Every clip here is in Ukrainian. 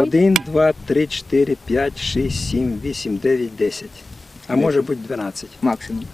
Один, два, три, чотири, п'ять, шість, сім, вісім, дев'ять, десять. А може бути 12. максимум.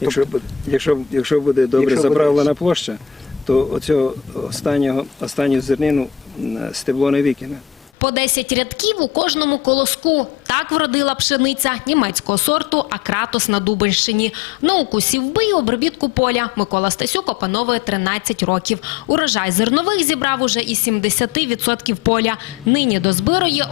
Якщо буде, якщо, якщо буде добре Якщо буде- заправлена площа, то оцього останнього, останню зернину м, стебло не викине. По 10 рядків у кожному колоску. Так вродила пшениця німецького сорту Акратос на Дубенщині. Науку сівби і обробітку поля Микола Стасюк опановує 13 років. Урожай зернових зібрав уже із 70% поля. Нині дозбирує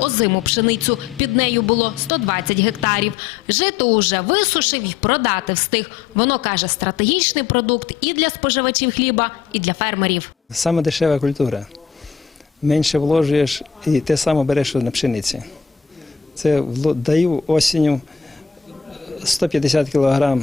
озиму пшеницю. Під нею було 120 гектарів. Жито уже висушив і продати встиг. Воно, каже, стратегічний продукт і для споживачів хліба, і для фермерів. Саме дешева культура. Менше вложуєш і те саме береш на пшениці. Це даю осінню 150 кг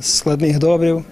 складних добрів,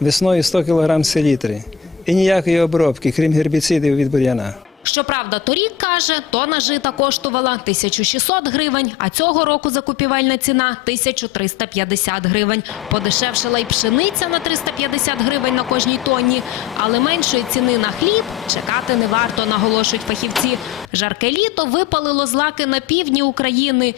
весною 100 кг селітри. І ніякої обробки, крім гербіцидів від бур'яна. Щоправда, торік, каже, тонна жита коштувала 1600 гривень, а цього року закупівельна ціна 1350 гривень. Подешевшила й пшениця на 350 гривень на кожній тонні. Але меншої ціни на хліб чекати не варто, наголошують фахівці. Жарке літо випалило злаки на півдні України.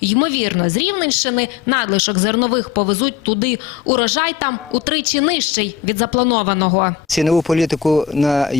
Ймовірно, з Рівненщини надлишок зернових повезуть туди. Урожай там утричі нижчий від запланованого. Цінову політику на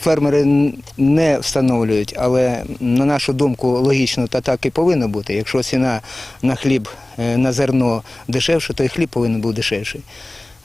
фермери не встановлюють, але на нашу думку логічно та так і повинно бути. Якщо ціна на хліб, е, на зерно дешевше, то і хліб повинен бути дешевший.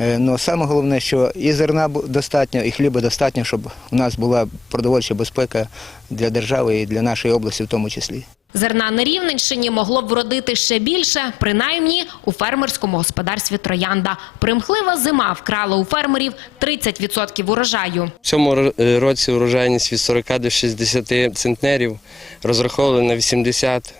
Е, Но саме головне, що і зерна достатньо, і хліба достатньо, щоб у нас була продовольча безпека для держави і для нашої області в тому числі. Зерна на Рівненщині могло б вродити ще більше, принаймні у фермерському господарстві Троянда. Примхлива зима вкрала у фермерів 30% урожаю. В цьому е, році урожайність від 40 до 60 центнерів розраховували на 80,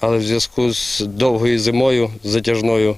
але в зв'язку з довгою зимою затяжною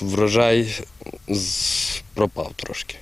врожай з- пропав трошки.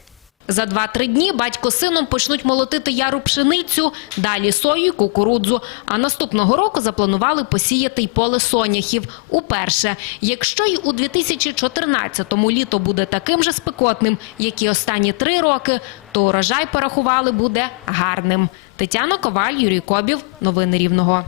За 2-3 дні батько з сином почнуть молотити яру пшеницю, далі сою, й кукурудзу. А наступного року запланували посіяти й поле соняхів. Уперше, якщо й у 2014-му літо буде таким же спекотним, як і останні три роки, то урожай порахували буде гарним. Тетяна Коваль, Юрій Кобів. Новини Рівного.